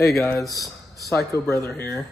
Hey guys, Psycho Brother here.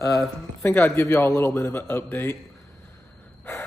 Uh, I think I'd give y'all a little bit of an update.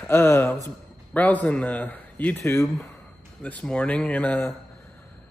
Uh, I was browsing uh, YouTube this morning and uh,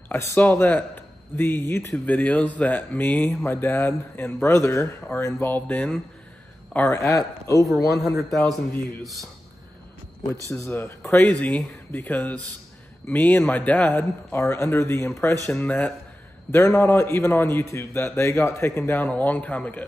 I saw that the YouTube videos that me, my dad, and brother are involved in are at over 100,000 views, which is uh, crazy because me and my dad are under the impression that they're not on, even on YouTube, that they got taken down a long time ago.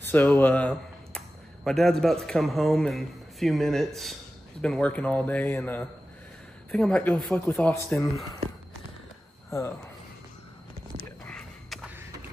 So, uh, my dad's about to come home in a few minutes. He's been working all day, and uh, I think I might go fuck with Austin. Uh, yeah.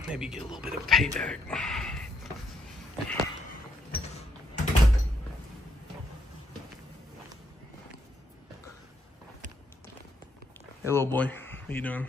Maybe get a little bit of payback. Hey, little boy. What you doing?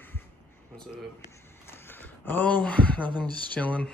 What's up? Oh, nothing, just chilling.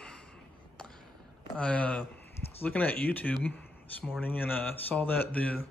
I uh, was looking at YouTube this morning and uh, saw that the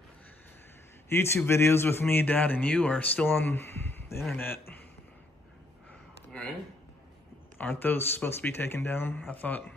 YouTube videos with me, Dad, and you are still on the internet. Alright. Aren't those supposed to be taken down? I thought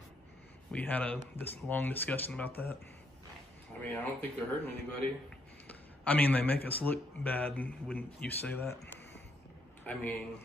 we had a this long discussion about that. I mean, I don't think they're hurting anybody. I mean, they make us look bad, wouldn't you say that? I mean,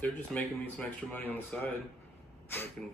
they're just making me some extra money on the side so I can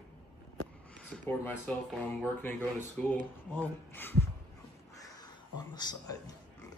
support myself while I'm working and going to school. Well, on the side.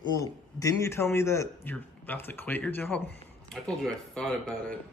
Well, didn't you tell me that you're about to quit your job? I told you I thought about it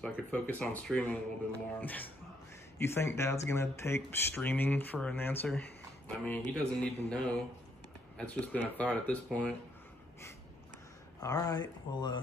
so I could focus on streaming a little bit more. You think Dad's gonna take streaming for an answer? I mean, he doesn't need to know. That's just been a thought at this point. All right. Well, uh,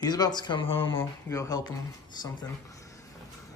he's about to come home. I'll go help him something.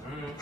I'm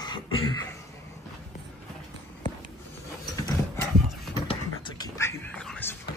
about to get payback on his phone.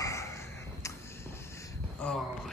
oh,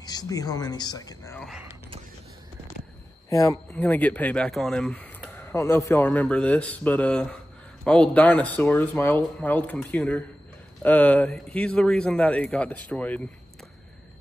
he should be home any second now. Yeah, I'm gonna get payback on him. I don't know if y'all remember this, but uh, my old dinosaurs, my old my old computer, uh, he's the reason that it got destroyed.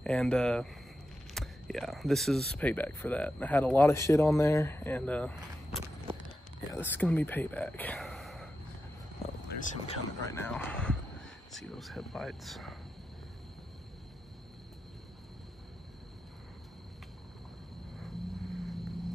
And uh, yeah, this is payback for that. I had a lot of shit on there, and uh, yeah, this is gonna be payback. Oh, there's him coming right now. See those headlights?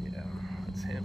Yeah, that's him.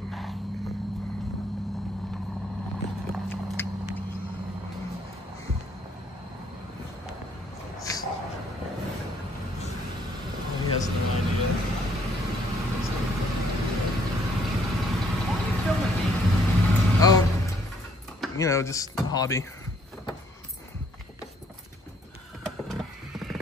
He has no idea. Oh, you know, just a hobby.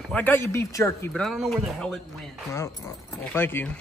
Well, I got you beef jerky, but I don't know where the hell it went. Well, well, thank you. You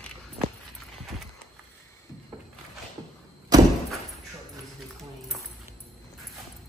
all needs to be clean.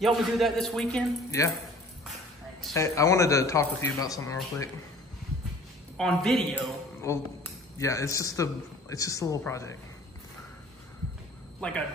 You help me do that this weekend? Yeah. Thanks. Hey, I wanted to talk with you about something real quick. On video, Well, yeah, it's just a, it's just a little project. like a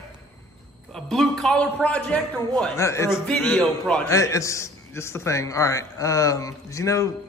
a blue collar project or what? No, or a video uh, project? It's just the thing. All right. Um, did you know,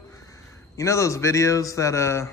you know those videos that uh,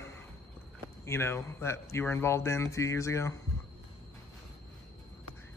you know that you were involved in a few years ago?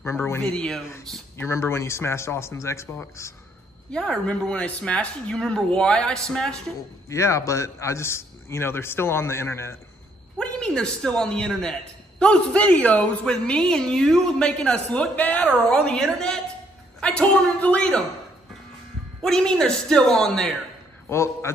Remember when you, Videos. you remember when you smashed Austin's Xbox? Yeah, I remember when I smashed it. You remember why I smashed it? Yeah, but I just, you know, they're still on the internet. What do you mean they're still on the internet? Those videos with me and you making us look bad are on the internet? I told him to delete them. What do you mean they're still on there? Well, I,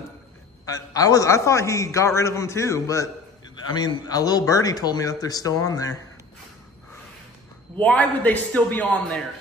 I, I was, I thought he got rid of them too, but I mean, a little birdie told me that they're still on there. Why would they still be on there?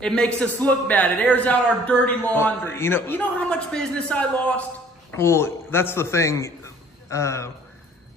It makes us look bad. It airs out our dirty laundry. you know- you know how much business I lost? Well, that's the thing. Uh,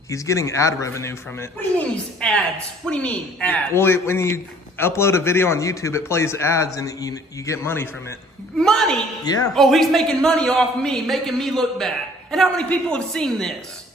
he's getting ad revenue from it. What do you mean he's ads? What do you mean ads? Well, it- when you upload a video on YouTube, it plays ads and you you get money from it. money? Yeah. Oh, he's making money off me, making me look bad. And how many people have seen this?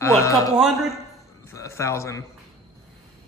What, a Uh, couple hundred? A thousand,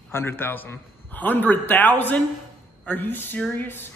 hundred thousand. Hundred thousand? Are you serious?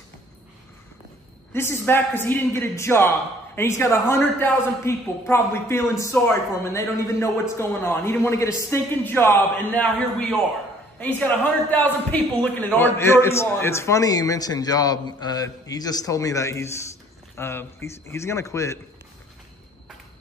This is back because he didn't get a job. And he's got a hundred thousand people probably feeling sorry for him and they don't even know what's going on. He didn't want to get a stinking job and now here we are. and he's got a hundred thousand people looking at our Well, it- dirty it's laundry. it's funny you mentioned job. Uh, he just told me that he's uh, he's he's gonna quit.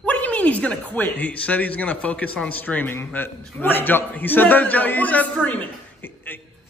what do you mean he's gonna quit? He said he's gonna focus on streaming. That, What- that job. He said no, that job. no, He said streaming?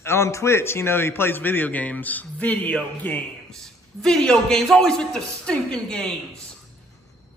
on Twitch. You know, he plays video games. Video games. Video games. Always with the stinking games.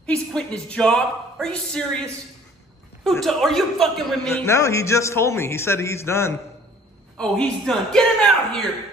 He's quitting his job. Are you serious? Who? To- are you fucking with me? No, he just told me. He said he's done. Oh, he's done. Get him out here.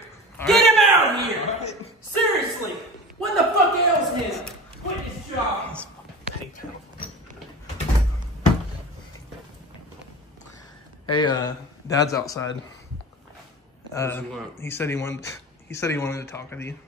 Get him out here. Seriously. What the fuck ails him? Quit his job. Hey, uh, Dad's outside. Uh, he he said he wanted. He said he wanted to talk with you.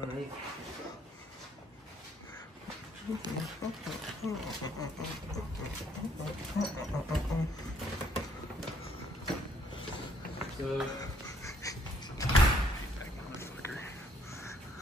Alright. So,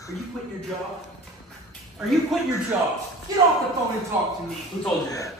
Are you quitting your job? Are you quitting your job? Get off the phone and talk to me. who told you that?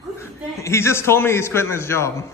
Who did that? He just told me he's quitting his job.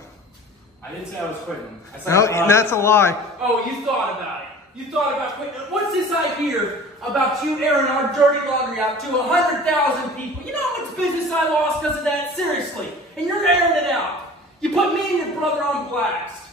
I didn't say I was quitting. I said No, I that's a lie. Oh, you thought about it. You thought about quitting. What's this idea about you airing our dirty laundry out to a hundred thousand people? You know how much business I lost because of that? Seriously. And you're airing it out. You put me and your brother on blast.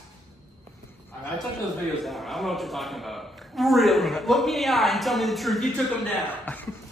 I, I took those videos down. I don't know what you're talking about. Really? Look me in the eye and tell me the truth. You took them down.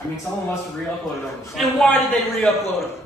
I mean, someone must have re-uploaded them. And why did they re-upload them?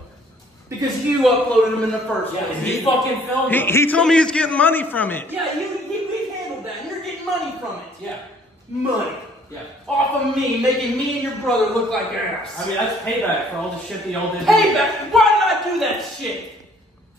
Because you uploaded them in the first Yeah, place. he fucking filmed He, them. he told me he's getting money from it. Yeah, you, you, we handled that. and You're getting money from it. Yeah, Money. yeah. Off of me, making me and your brother look like ass. I mean, that's payback for all the shit that y'all did. Payback. Why did I do that shit?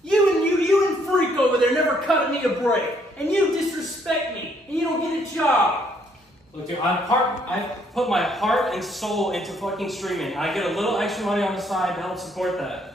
You and you, you and Freak over there never cut me a break. And you disrespect me. And you don't get a job. Look, dude, I part, I put my heart and soul into fucking streaming. I get a little extra money on the side to help support that.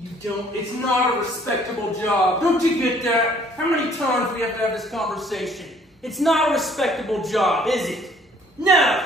You don't, it's not a respectable job. Don't you get that? How many times do we have to have this conversation? It's not a respectable job, is it? No!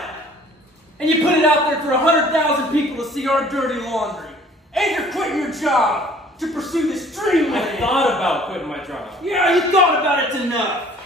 And you put it out there for 100,000 people to see our dirty laundry. And you're quitting your job to pursue this dream I thought about quitting my job. Yeah, you thought about it enough.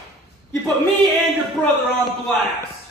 You put me and your brother on blast.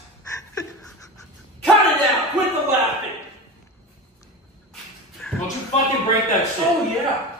Cut it out. Quit the laughing. Don't you fucking break that shit. Oh, yeah.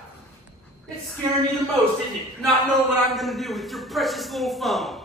It's scaring you the most, isn't it? Not knowing what I'm going to do with your precious little phone.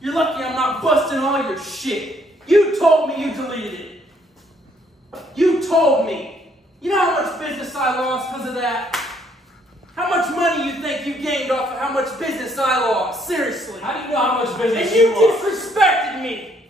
You're lucky I'm not busting all your shit. You told me you deleted it. You told me. You know how much business I lost because of that? How much money you think you gained off of how much business I lost? Seriously. How do you know how much business And you lost? disrespected me.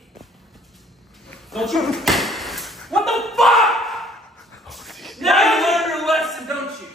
Don't you? What the fuck? Now you learned your lesson, don't you?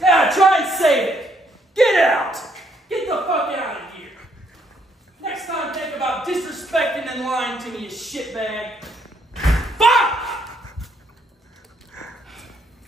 Yeah, try and save it. Get out. Get the fuck out of here. Next time, think about disrespecting and lying to me, you shitbag. Fuck!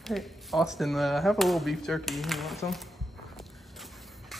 Hey, Austin, uh, I have a little beef jerky. You want some?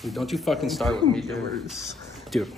Dude, don't you fucking start with me, dude. Dude.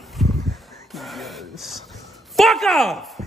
Yours. Fuck off!